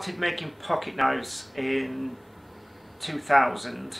started making pocket knives in 2000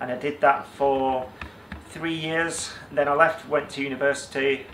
and I did that for three years then I left went to university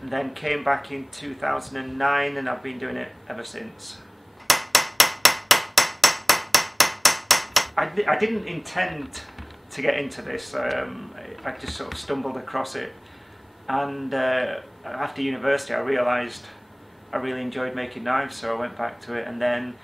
and then came back in 2009 and I've been doing it ever since. I, I didn't intend to get into this, um, I, just sort of stumbled across it and uh, after university I realised I really enjoyed making knives so I went back to it and then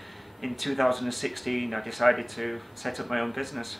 in 2016 I decided to set up my own business.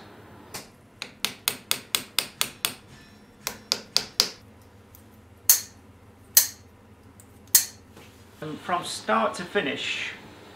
And from start to finish,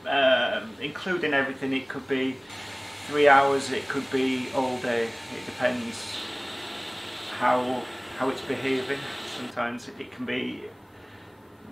um, including everything, it could be three hours, it could be all day, it depends how, how it's behaving. Sometimes it can be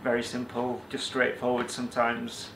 very simple, just straightforward. Sometimes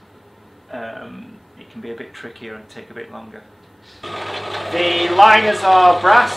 um, it can be a bit trickier and take a bit longer. The liners are brass,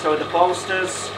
so the bolsters,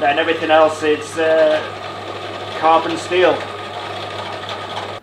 then everything else is uh, carbon steel.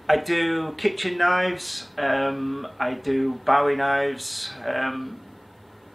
I do kitchen knives, um, I do bowie knives, um,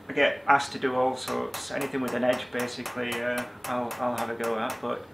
I get asked to do all sorts, anything with an edge basically uh, I'll, I'll have a go at, but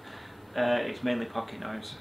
uh, it's mainly pocket knives.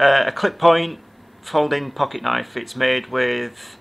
Uh, a clip point folding pocket knife. It's made with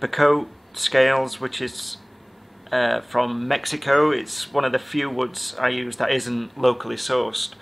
Bocote scales, which is uh, from Mexico. It's one of the few woods I use that isn't locally sourced.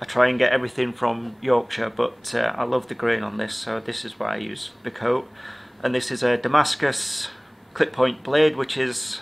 I try and get everything from Yorkshire, but uh, I love the grain on this, so this is why I use Bocote. And this is a Damascus clip point blade, which is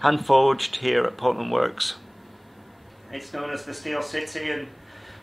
hand forged here at Portland Works. It's known as the Steel City and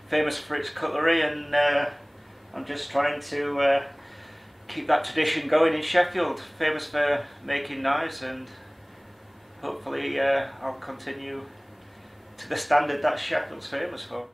famous for its cutlery, and uh, I'm just trying to uh, keep that tradition going in Sheffield, famous for making knives, and hopefully uh, I'll continue to the standard that Sheffield's famous for.